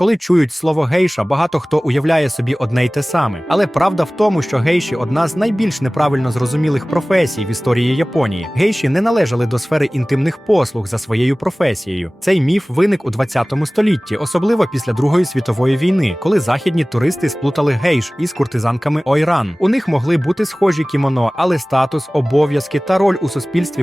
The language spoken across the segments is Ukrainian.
Коли чують слово гейша, багато хто уявляє собі одне й те саме. Але правда в тому, що гейші одна з найбільш неправильно зрозумілих професій в історії Японії. Гейші не належали до сфери інтимних послуг за своєю професією. Цей міф виник у 20 столітті, особливо після Другої світової війни, коли західні туристи сплутали гейш із куртизанками ойран. У них могли бути схожі кімоно, але статус, обов'язки та роль у суспільстві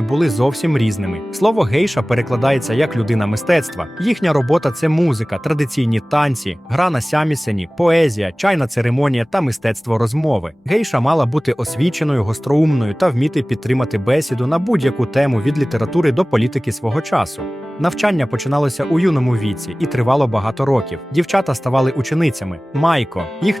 були зовсім різними. Слово гейша перекладається як людина мистецтва. Їхня робота це музика, традиційні танці, гра на сямісені, поезія, чайна церемонія та мистецтво розмови. Гейша мала бути освіченою, гостроумною та вміти підтримати бесіду на будь-яку тему від літератури до політики свого часу. Навчання починалося у юному віці і тривало багато років. Дівчата ставали ученицями. Майко їх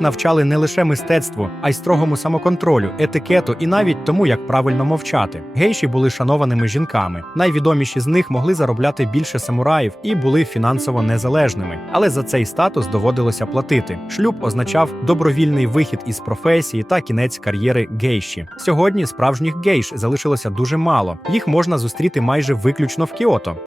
навчали не лише мистецтву, а й строгому самоконтролю, етикету і навіть тому, як правильно мовчати. Гейші були шанованими жінками. Найвідоміші з них могли заробляти більше самураїв і були фінансово незалежними. Але за цей статус доводилося платити. Шлюб означав добровільний вихід із професії та кінець кар'єри гейші. Сьогодні справжніх гейш залишилося дуже мало. Їх можна зустріти майже виключно в Кіото.